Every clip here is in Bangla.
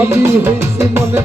আমি মনে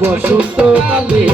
বসন্ত কালে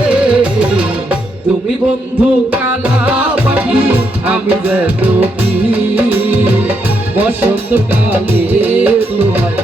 তুমি বন্ধু কালা পাখি আমি কি বসন্ত কালে তোমায়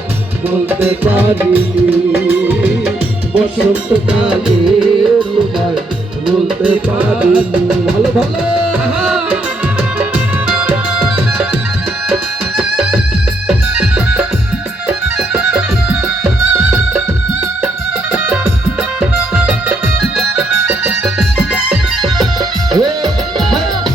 বলতে পারি বসন্ত কালে বলতে পারি ভালো ভালো।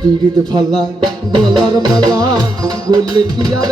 পিড়িত ফালা গলার মালা বললে কি আর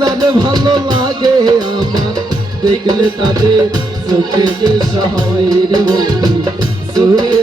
যাদের ভালো লাগে আমার। দেখলে তাদের চোখে যে সহায়। রে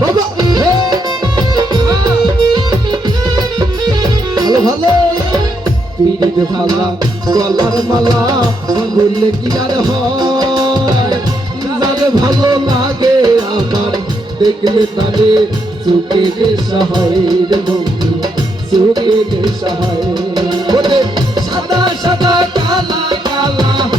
ভালো ভালো। কি আর হয়? ভালো লাগে আমার। দেখলে তারে চোখে যে সহায়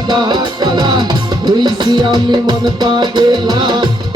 জমেছে হইছি আমি মন পাগেলা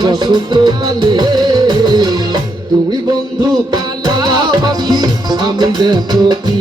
বসন্ত তুমি বন্ধু কালা, পাখি, আমি দেখো কি?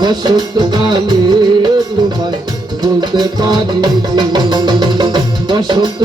বসন্ত তোমায় বলতে পারি বসন্ত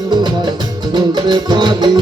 তোমায় বলতে পারি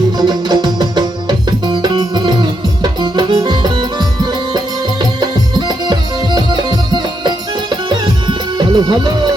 ভালো ভালো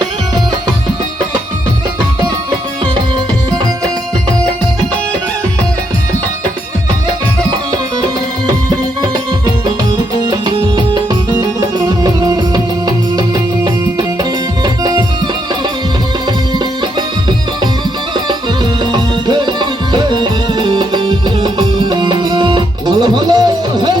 ভালো ভালো হ্যাঁ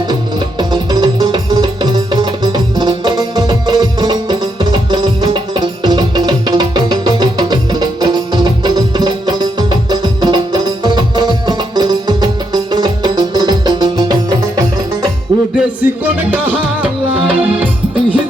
উদেশি কোন কাহালা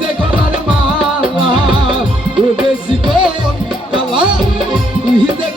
যে গলার মালা। উদেশি কোন কালা যে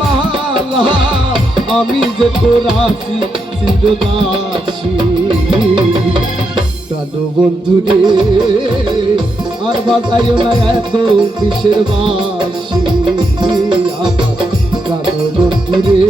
মালা। আমি যে তোরাছি চিরদাসী দাদু বন্ধু রে, আর বাজাইও না এত কিসের বাসি আমার বন্ধু রে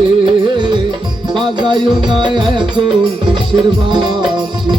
বাজাইও না এত কিসের বাসি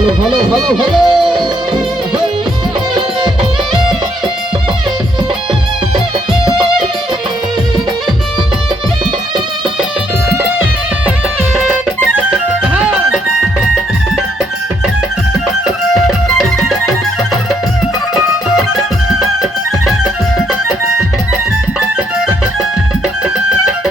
ভালো ভালো ভালো ভালো।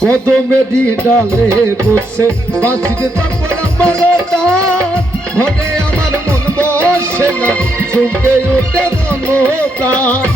কদমেরি ডালে বসে বাঁচিতে তারপর দাঁত ঘরে আমার মন বসে না, চুমকে ওঠে মন প্রাণ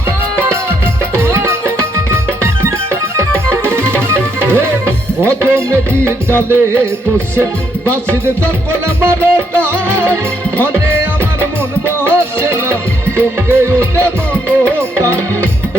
কদমেরি ডালে বসে বাঁচিতে তারপর আমার মন বসে না, চুমকে ওঠে মন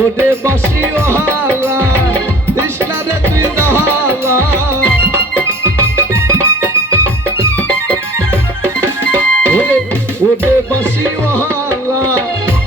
ওঠে বাসি হালা ওরে বাসি ওহালা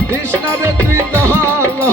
কৃষ্ণারে তুই জাহালা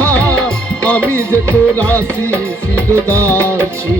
আমি যে তোর আসি সিদ্ধদাসী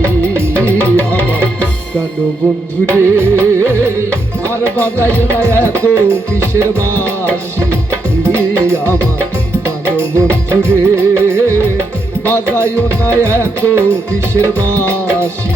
আমার কেন বন্ধু রে, আর বাজাইও না এত কিসের বাসি আমার কেন বন্ধু রে বাজাইও না এত কিসের বাসি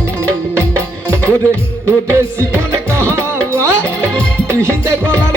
ওরে ওরে শিকন কাহালা তুহিতে গলার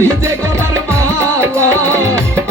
তুহিতে গলার মালা,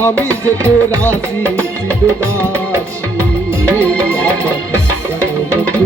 আমি যে তোর আসি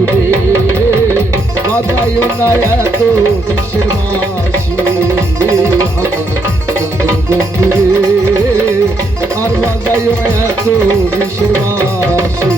রে বাজাইও না এত কিসের বাসি আমার কেন বন্ধু রে আর বাজাইও এত কিসের বাসি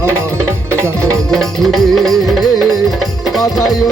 আমার কেন বন্ধু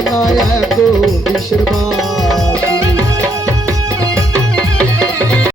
না এত কিসের বাসি